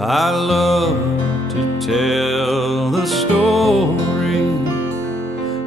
I love to tell the story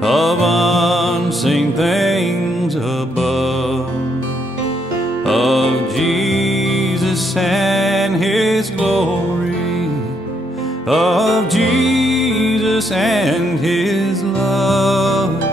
of unseen things above, of Jesus and His glory, of Jesus and His love.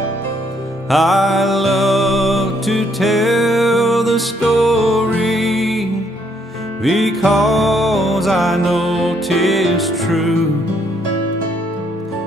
I love to tell the story because I know 'tis true.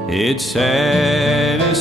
It satisfies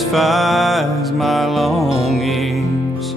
my longings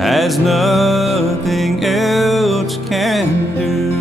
as nothing else can do.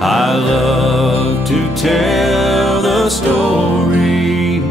I love to tell the story.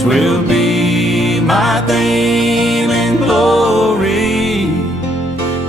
Twill be my theme and glory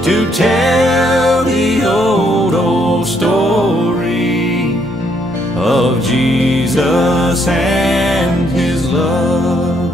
to tell Jesus and His love.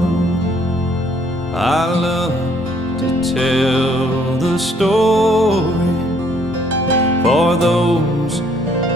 I love to tell the story for those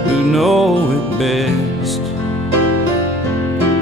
who know it best.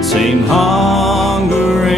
Seem hungering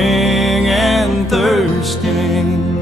and thirsting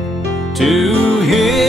to hear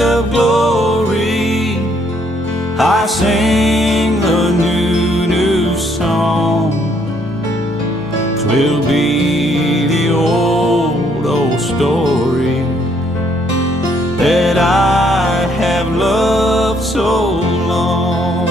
of glory I sing the new, new song, 'twill be the old, old story that I have loved so long.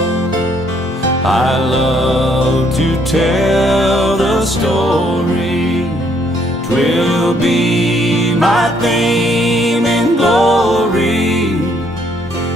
I love to tell the story. Twill be my theme and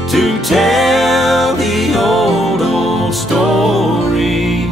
to tell the old, old story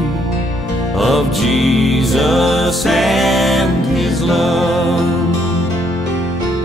of Jesus and His love.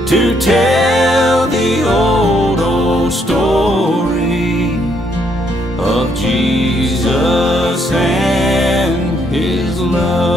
To tell the old, old story of Jesus and His love.